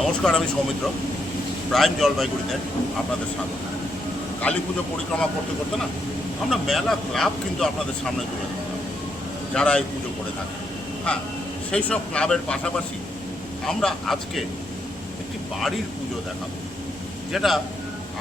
নমস্কার, আমি সৌমিত্র, প্রাইম জলপাইগুড়িতে আপনাদের স্বাগত। কালী পুজো পরিক্রমা করতে করতে না, আমরা মেলা ক্লাব কিন্তু আপনাদের সামনে তুলে ধরলাম, যারা এই পুজো করে থাকে। হ্যাঁ সেই সব ক্লাবের পাশাপাশি আমরা আজকে একটি বাড়ির পুজো দেখাবো, যেটা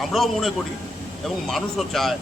আমরাও মনে করি এবং মানুষও চায়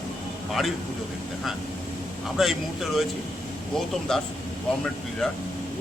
বাড়ির পুজো দেখতে। হ্যাঁ আমরা এই মুহূর্তে রয়েছি গৌতম দাস, গভর্নমেন্ট লিডার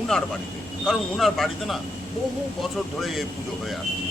উনার বাড়িতে। কারণ উনার বাড়িতে না বহু বছর ধরে এই পুজো হয়ে আসছে।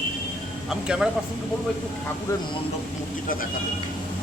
আমি ক্যামেরা পার্সনকে বলব, একটু ঠাকুরের মণ্ডপ মূর্তিটা দেখাতে।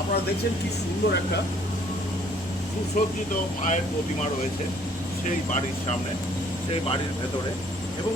আপনারা দেখছেন কি সুন্দর একটা সুসজ্জিত মায়ের প্রতিমা রয়েছে সেই বাড়ির সামনে, সেই বাড়ির ভেতরে। এবং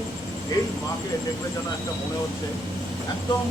এই মাকে দেখলে যেন একটা মনে হচ্ছে, একদম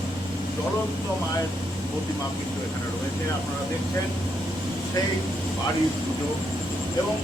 জ্বলন্ত মায়ের প্রতিমা কিন্তু এখানে রয়েছে। আপনারা দেখছেন সেই বাড়ির পুজো এবং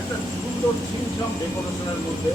একটা সুন্দর ছিমছাম ডেকোরেশনের মধ্যে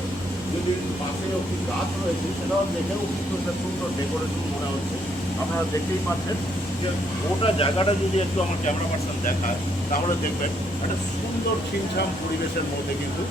যদি পাশে একটি গাছ রয়েছে, সেটাও দেখেও কিন্তু একটা সুন্দর ডেকোরেশন মনে হচ্ছে। আপনারা দেখতেই পাচ্ছেন যে গোটা জায়গাটা যদি একটু আমার ক্যামেরা পার্সন দেখায়, তাহলে দেখবেন একটা সুন্দর ছিমছাম পরিবেশের মধ্যে কিন্তু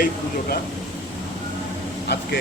এই পুজোটা আজকে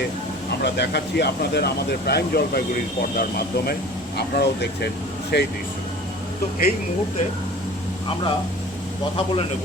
আমরা দেখাচ্ছি আপনাদের আমাদের প্রাইম জলপাইগুড়ির পর্দার মাধ্যমে। আপনারাও দেখছেন সেই দৃশ্য। তো এই মুহূর্তে আমরা কথা বলে নেব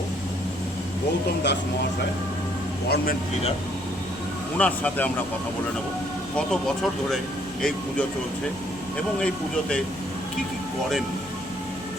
গৌতম দাস মহাশয় গভর্নমেন্ট লিডার ওনার সাথে আমরা কথা বলে নেব। কত বছর ধরে এই পুজো চলছে এবং এই পুজোতে কি কি করেন?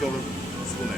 চলুন শুনে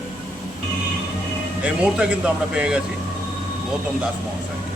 এই মুহূর্তে কিন্তু আমরা পেয়ে গেছি গৌতম দাস মহাশয়কে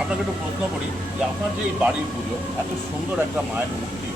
আপনাকে একটু প্রশ্ন করি যে আপনার যে এই বাড়ির পুজো, এত সুন্দর একটা মায়ের মূর্তি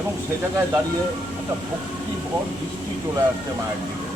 এবং সে জায়গায় দাঁড়িয়ে একটা ভক্তিভর দৃষ্টি চলে আসছে মায়ের দিকে।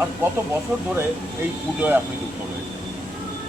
আর কত বছর ধরে এই পুজোয় আপনি যুক্ত রয়েছেন?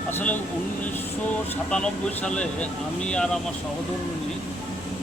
আসলে উনিশশো সাতানব্বই সালে আমি আর আমার সহধর্মিনী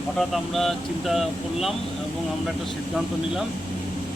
হঠাৎ আমরা চিন্তা করলাম এবং আমরা একটা সিদ্ধান্ত নিলাম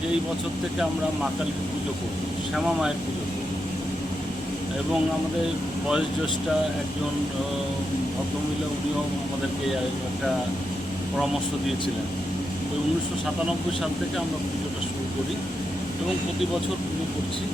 যে এই বছর থেকে আমরা মা কালীকে পুজো করব শ্যামা মায়ের পুজো করব। এবং আমাদের বয়স বয়োজ্যেষ্ঠা একজন আহ, ভদ্রমহিলা উনিও আমাদেরকে একটা পরামর্শ দিয়েছিলেন। ওই উনিশশো সাতানব্বই সাল থেকে আমরা পুজোটা শুরু করি এবং প্রতি বছর পুজো করছি।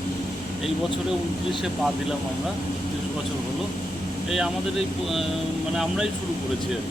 এই বছরে উনত্রিশে পা দিলাম আমরা। বছর হলো এই আমাদের এই মানে আমরাই শুরু করেছি আর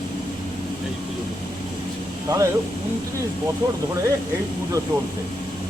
এই পুজোটা করছি তাহলে উনত্রিশ বছর ধরে এই পুজো চলছে।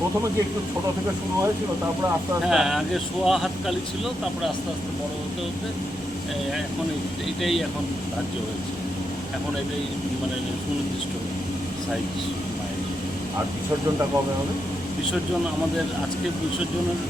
প্রথমে কি একটু ছোট থেকে শুরু হয়েছিল তারপরে আস্তে আস্তে? হ্যাঁ আগে সোয়া হাত কালি ছিল তারপরে আস্তে আস্তে বড় হতে হতে এখন এইটাই এখন ধার্য হয়েছে। এখন এটাই মানে সুনির্দিষ্ট সাইজ আর বিসর্জনটা কবে হবে? বিসর্জন আমাদের আজকে বিসর্জনের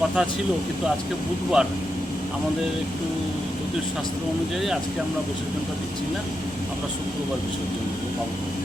কথা ছিল কিন্তু আজকে বুধবার আমাদের একটু জ্যোতিষশাস্ত্র অনুযায়ী আজকে আমরা বিসর্জনটা দিচ্ছি না আমরা শুক্রবার বিসর্জন বাবুঘাটে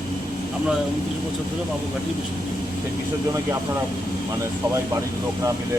আমরা উনত্রিশ বছর ধরে বাবুঘাটেই বিসর্জন। সেই বিসর্জনে কি আপনারা মানে সবাই বাড়ির লোকরা মিলে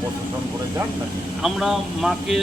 প্রশাসন করে যান নাকি? আমরা মাকে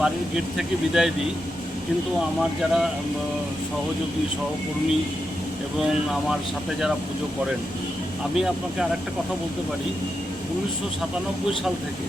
বাড়ির গেট থেকে বিদায় দিই কিন্তু আমার যারা সহযোগী সহকর্মী এবং আমার সাথে যারা পুজো করেন আমি আপনাকে আরেকটা কথা বলতে পারি। উনিশশো সাতানব্বই সাল থেকে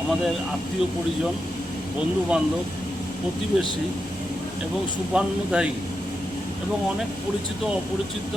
আমাদের আত্মীয় পরিজন, বন্ধুবান্ধব, প্রতিবেশী এবং শুভান্নদায়ী এবং অনেক পরিচিত, অপরিচিত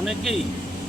অনেকেই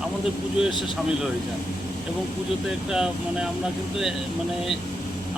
আমাদের পুজোয় এসে সামিল হয়ে যান এবং পুজোতে একটা মানে আমরা কিন্তু মানে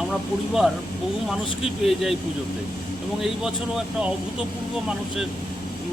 আমরা পরিবার, বহু মানুষকেই পেয়ে যাই পুজোতে এবং এই বছরও একটা অভূতপূর্ব মানুষের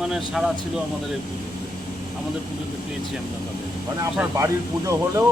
মানে সাড়া ছিল আমাদের এই পুজোতে। আমাদের পুজোতে পেয়েছি আমরা তাদের। মানে আপনার বাড়ির পুজো হলেও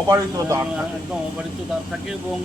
অবারিত দান হ্যাঁ, থাকে। একদম অবারিত দ্বার থাকে এবং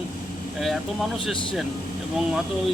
এত মানুষ এসছেন এবং হয়তো ওই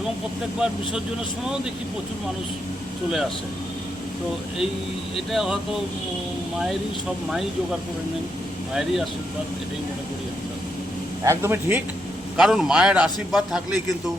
এবং প্রত্যেকবার বিসর্জনের সময়ও দেখি প্রচুর মানুষ চলে আসে। তো এই এটা হয়তো মায়েরই সব মাই জোগাড় করে নেন মায়েরই আশীর্বাদ এটাই মনে করি আমরা। একদমই ঠিক কারণ মায়ের আশীর্বাদ থাকলেই কিন্তু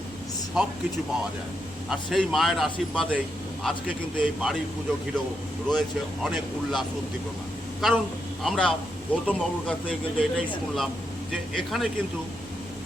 সব কিছু পাওয়া যায়। আর সেই মায়ের আশীর্বাদেই আজকে কিন্তু এই বাড়ির পুজো ঘিরেও রয়েছে অনেক উল্লাস উদ্দীপনা। কারণ আমরা গৌতম বাবুর কাছ থেকে কিন্তু এটাই শুনলাম যে এখানে কিন্তু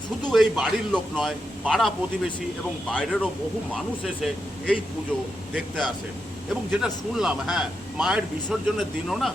শুধু এই বাড়ির লোক নয়, পাড়া প্রতিবেশী এবং বাইরেরও বহু মানুষ এসে এই পুজো দেখতে আসে। এবং যেটা শুনলাম হ্যাঁ মায়ের বিসর্জনের দিনও না,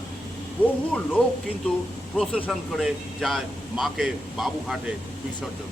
বহু লোক কিন্তু প্রসেশন করে যায় মাকে বাবুঘাটে বিসর্জন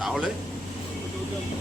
তাহলে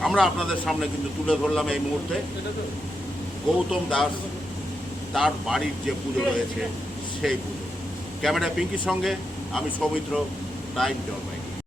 আমরা আপনাদের সামনে কিন্তু তুলে ধরলাম এই মুহূর্তে। গৌতম দাস, তার বাড়ির যে পুজো রয়েছে সেই পুজো ক্যামেরা পিঙ্কির সঙ্গে আমি সৌমিত্র টাইম জলপাই